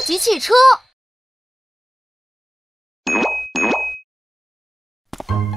级汽车。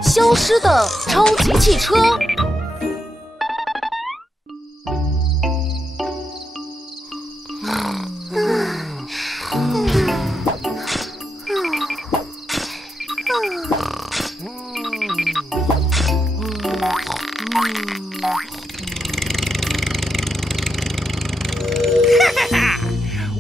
消失的超级汽车。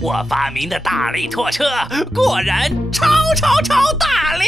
我发明的大力拖车果然超超超大力，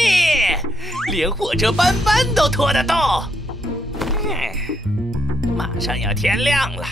连火车斑斑都拖得动。嗯，马上要天亮了，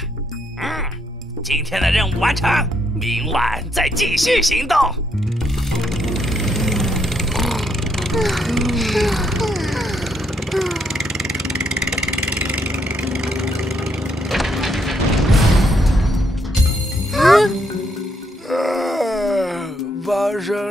嗯，今天的任务完成，明晚再继续行动。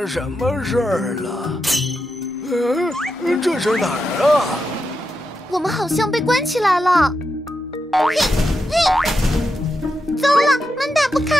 生什么事儿了？嗯，这是哪儿啊？我们好像被关起来了。嘿，嘿，糟了，门打不开。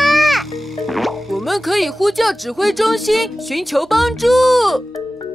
我们可以呼叫指挥中心，寻求帮助。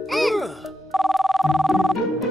嗯。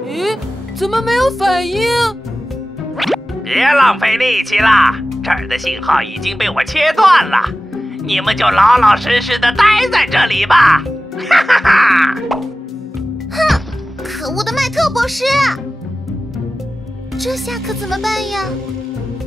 咦，怎么没有反应？别浪费力气了，这儿的信号已经被我切断了。你们就老老实实的待在这里吧！哈哈哈！哼，可恶的麦特博士，这下可怎么办呀？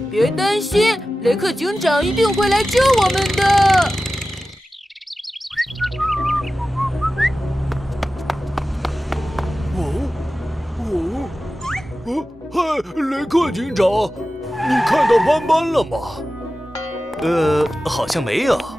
别担心，雷克警长一定会来救我们的。哦哦哦！嗨，雷克警长，你看到斑斑了吗？呃，好像没有。好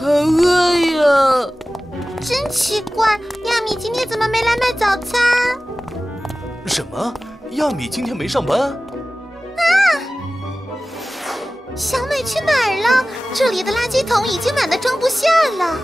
饿呀！真奇怪，亚米今天怎么没来卖早餐？什么？亚米今天没上班？啊！小美去哪儿了？这里的垃圾桶已经满的装不下了。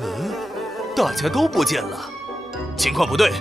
嗯，大家都不见了，情况不对，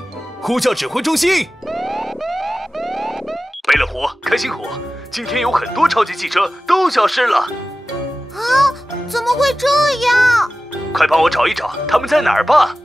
呼叫指挥中心。开心虎。今天有很多超级汽车都消失了，啊？怎么会这样？快帮我找一找他们在哪儿吧。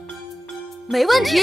没问题。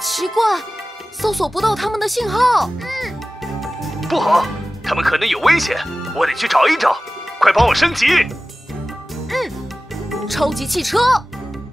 奇怪，搜索不到他们的信号。嗯，不好，他们可能有危险，我得去找一找。快帮我升级。嗯，超级汽车。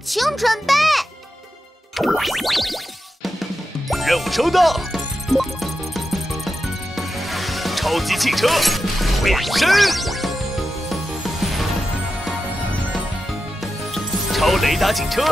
请准备。任务收到。超级汽车变身。超雷达警车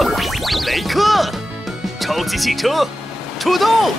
雷克。超级汽车出动。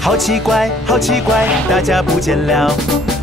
好奇怪，好奇怪，大家不见了。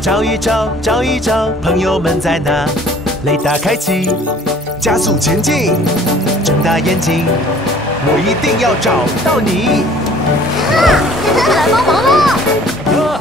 找一找，找一找，朋友们在哪？雷达开启，加速前进，睁大眼睛，我一定要找到你。来帮忙了！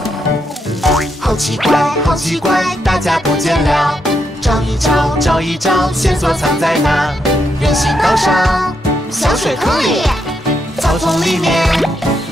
好奇怪，好奇怪，大家不见了。找一找，找一找，线索藏在哪？人行道上，小水坑里，草丛里面，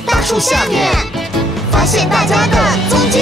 大树下面，发现大家的踪迹。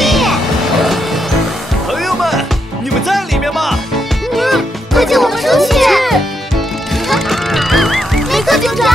在里面吗？嗯，快救我们出去！雷克警长！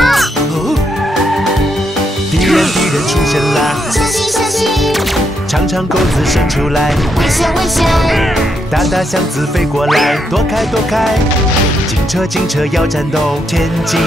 敌人，敌人出现啦！小心，小心！长长钩子伸出来，危险，危险！大大箱子飞过来，躲开，躲开！警车，警车要战斗，前进，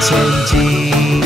前进！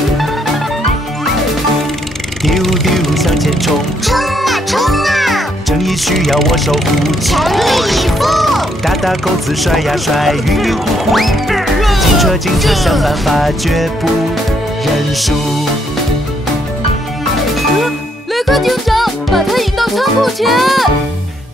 丢丢向前冲！冲！需要我守护，全力以赴。大大钩子甩呀甩，晕晕乎乎。警车警车想办法，绝不认输。雷克警长，把他引到仓库前。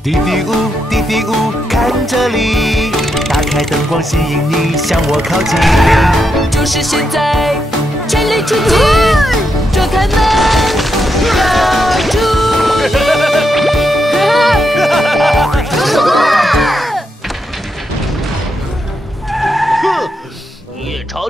滴滴呜，滴滴呜，看这里，打开灯光吸引你向我靠近。就是现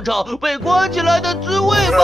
尝尝被关起来的滋味吧。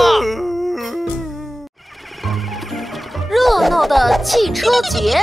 热闹的汽车节。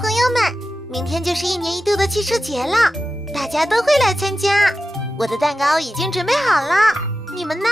朋友们，明天就是一年一度的汽车节了，大家都会来参加。我的蛋糕已经准备好了，你们呢？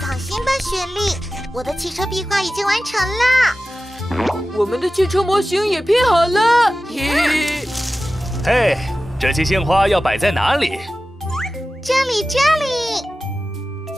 放心吧，雪莉，我的汽车壁画已经完成了。我们的汽车模型也拼好了，嘿嘿。这些鲜花要摆在哪里？这里，这里。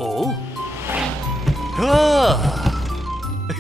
哦，啊，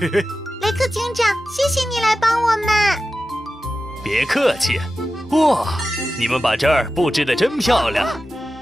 嘿嘿，雷克警长，谢谢你来帮我们。别客气。哇，你们把这儿布置的真漂亮。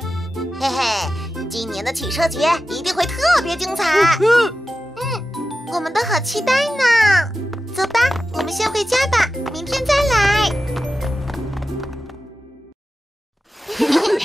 嘿嘿，今年的汽车节一定会特别精彩。嗯，我们都好期待呢。走吧，我们先回家吧，明天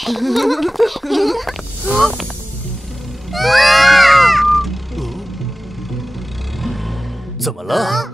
怎么了？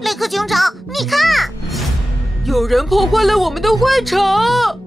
雷克警长，你看，有人破坏了我们的会场。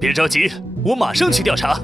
别着急，我马上去调查。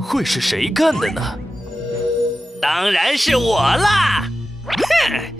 会是谁干的呢？当然是我啦！哼，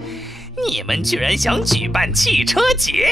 你们居然想举办汽车节，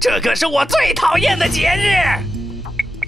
这可是我最讨厌的节日！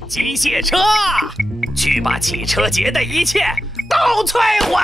机械车，去把汽车节的一切都摧毁！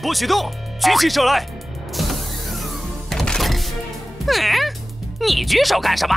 不许动！举起手来！嗯，你举手干什么？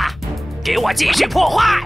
给我继续破坏！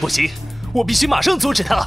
不行，我必须马上阻止他。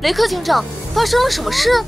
雷克警长，发生了什么事？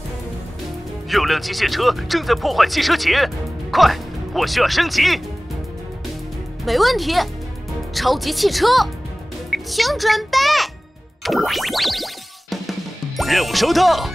有辆机械车正在破坏汽车节，快，我需要升级。没问题，超级汽车，请准备。任务收到。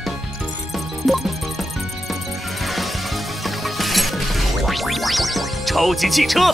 超级汽车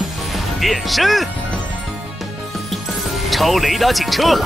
变身，超雷达警车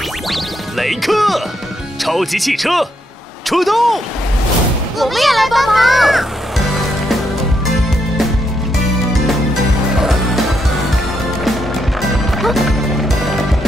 雷克，超级汽车出动。我们也来帮忙。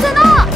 在那！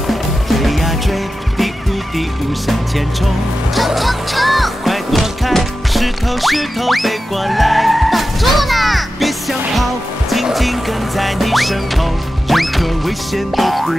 追呀追，第五第五向前冲，冲冲冲！快躲开，石头石头飞过来，挡住了！别想跑，紧紧跟在你身后，任何危险都不怕，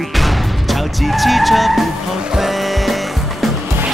超级汽车不后退。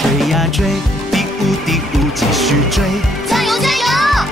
追呀追，第五第五继续追，加油加油！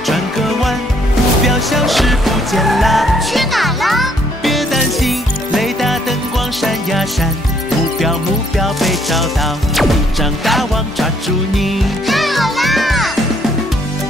转个弯，目标消失不见了。去哪了？别担心，雷达灯光闪呀闪，目标目标被找到，一张大网抓住你。太好啦！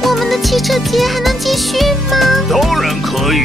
我们的汽车节还能继续吗？当然可以。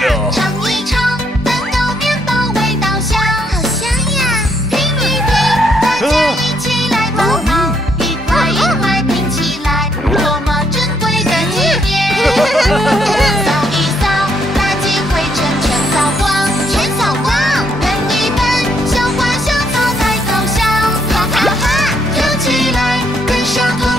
漂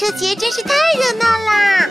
车节真是太热闹啦！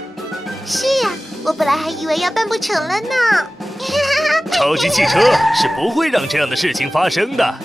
是呀，我本来还以为要办不成了呢。超级汽车是不会让这样的事情发生的，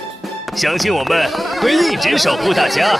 相信我们会一直守护大家。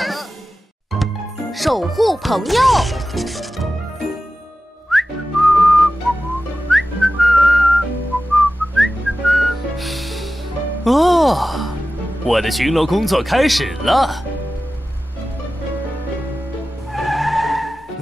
守护朋友。哦，我的巡逻工作开始了。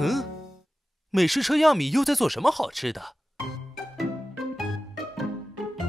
嗯，美食车亚米又在做什么好吃的？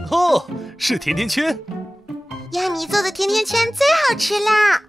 哦，是甜甜圈。亚米做的甜甜圈最好吃啦！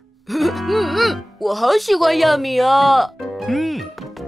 我好喜欢亚米啊！嗯，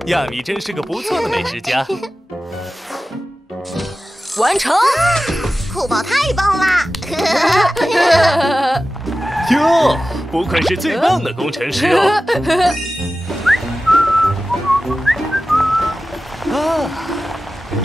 亚米真是个不错的美食家。完成！酷宝太棒啦！不愧是最棒的工程师哦！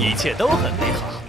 一切都很美好。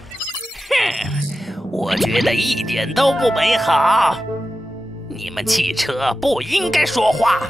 哼，我觉得一点都不美好。你们汽车不应该说话，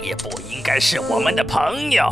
也不应该是我们的朋友。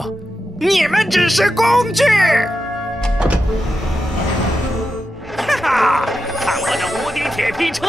你们只是工具。哈哈，看我的无敌铁皮车！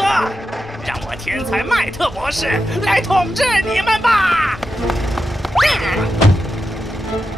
让我天才麦特博士来统治你们吧！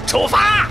出发！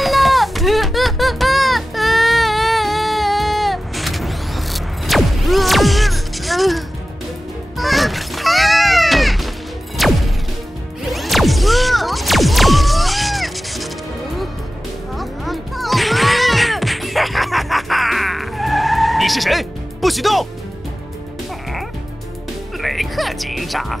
雷克警长，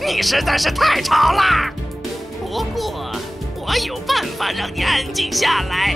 你实在是太吵了。不过。我有办法让你安静下来。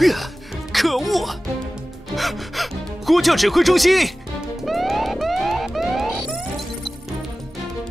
哎呀！可恶！呼叫指挥中心。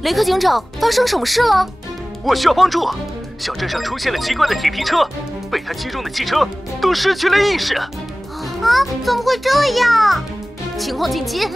雷克警长，发生什么事了？我需要帮助。小镇上出现了奇怪的铁皮车，被它击中的汽车都失去了意识。啊！怎么会这样？情况紧急！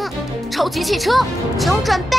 超级汽车，请准备。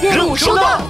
任务收到。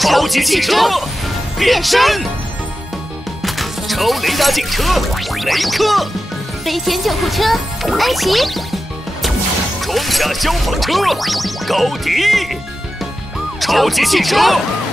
超级汽车变身。超雷达警车雷克。飞天救护车安琪。装甲消防车高迪。超级汽车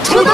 出动。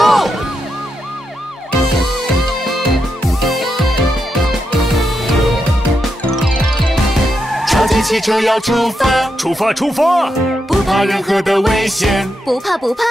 超级汽车要出发，出发，出发！不怕任何的危险，不怕，不怕！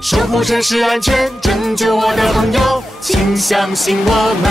守护城市安全，拯救我的朋友，请相信我们。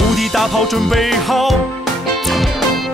无敌大炮准备好，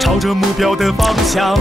朝着目标的方向。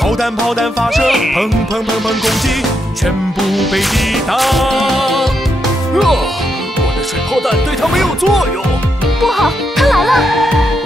炮弹，炮弹发射，砰砰砰砰攻击，全部被抵挡。我的水炮弹对他没有作用。不好，他来了！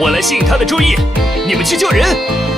我来吸引他的注意，你们去救人。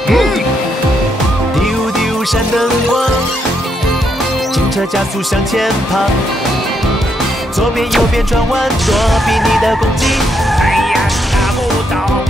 嗯。丢丢闪灯光，警车加速向前跑，左边右边转弯，躲避你的攻击。哎呀，打不倒！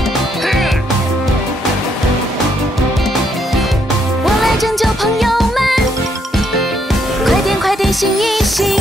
醒一醒，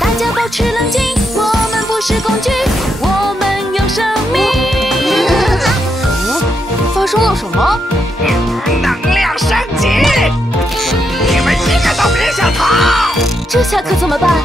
大家保持冷静，我们不是工具我们有生命。发生了什么？能量升级！你们一个都别想逃！这下可怎么办？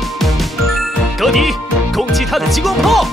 格迪，攻击他的激光炮！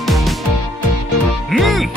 嗯，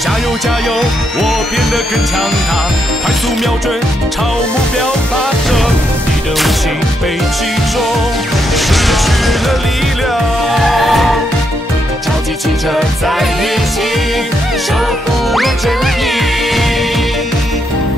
加油加油，我变得更强大，快速瞄准，朝目标发射。你的武器被击中，失去了力量。超级汽车在一起。守护了正义，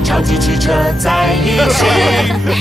超级汽车在一起，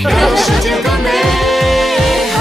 让世界更美好。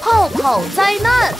泡泡灾难，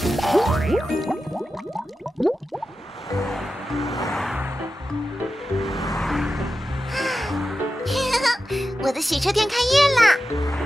我的洗车店开业啦！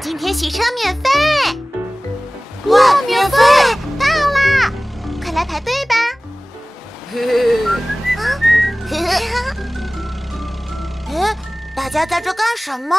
今天洗车免费。哇，免费！太好啦！快来排队吧。啊，哎，大家在这干什么？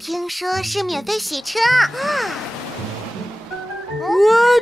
听说是免费洗车。哇，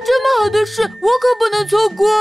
这么好的事，我可不能错过。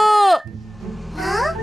啊？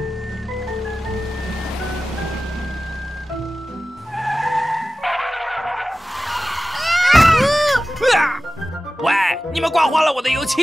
你们刮花了我的油漆。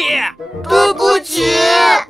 对不起。啊，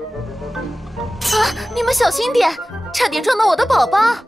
你们小心点，差点撞到我的宝宝。啊，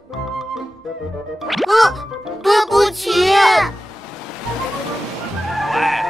对不起。喂，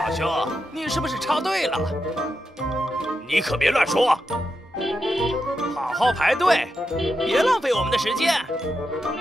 老兄，你是不是插队了？你可别乱说。好好排队，别浪费我们的时间。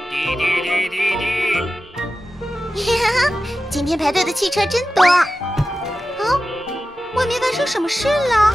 滴滴滴滴滴。今天排队的汽车真多。哦，外面发生什么事了？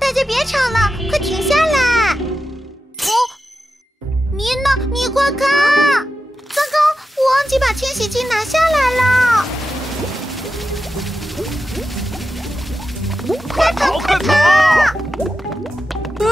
大家别吵了，快停下来！哦，妮娜，你快看！糟糕，我忘记把清洗剂拿下来了。快跑！快跑！救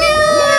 命啊！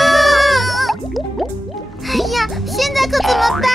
哎呀，现在可怎么办？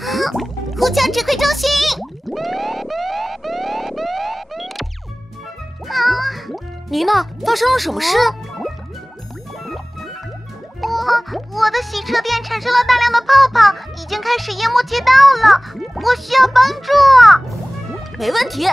啊！呼叫指挥中心！啊！妮娜，发生了什么事？我我的洗车店产生了大量的泡泡，已经开始淹没街道了，我需要帮助。没问题。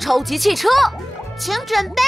超级汽车，请准备。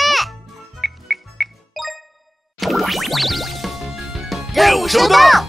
任务收到。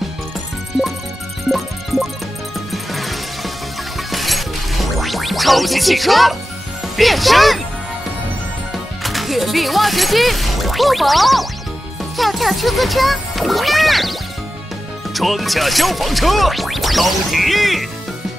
超级汽车变身。铁臂挖掘机酷宝。跳跳出租车妮娜。装甲消防车高迪。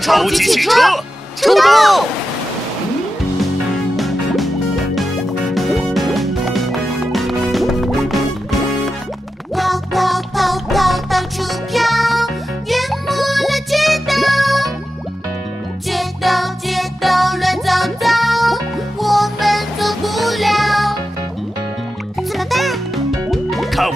超级汽车出动。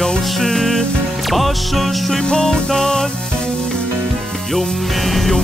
消失！发射水炮弹，用力用力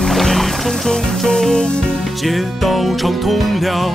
冲冲冲，街道畅通了。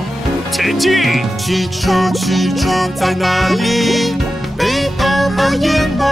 前进！汽车汽车在哪里？被泡泡淹没。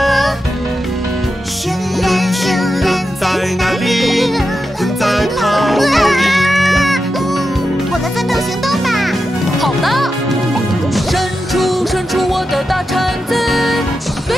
行人行人在哪里？困在泡泡里。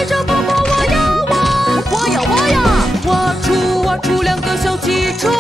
对着泡泡挖呀挖，挖呀挖呀，挖出挖出两个小汽车，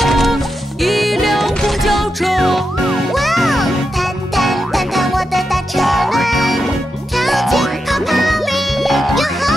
一辆公交车。哇哦，弹弹弹弹我的大车轮，跳进泡泡里，哟吼！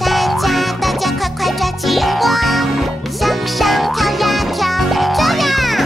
大家大家快快抓紧我，向上跳呀跳，跳呀！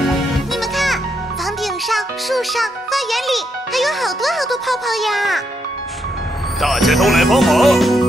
你们看，房顶上、树上、花园里，还有好多好多泡泡呀！大家都来帮忙，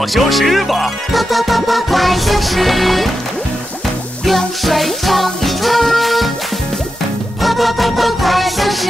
让泡泡消失吧！泡泡泡泡快消失，用水冲一冲。泡泡泡泡快消失，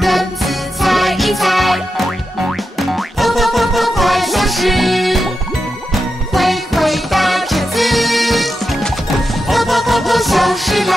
轮子踩一踩。泡泡泡泡快消失，挥挥大铲子。泡泡泡泡消失啦，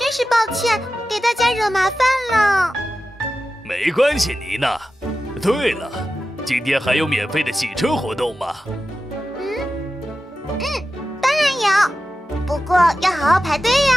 真是抱歉，给大家惹麻烦了。没关系，妮娜。对了，今天还有免费的洗车活动吗？嗯嗯，当然有，不过要好好排队哟。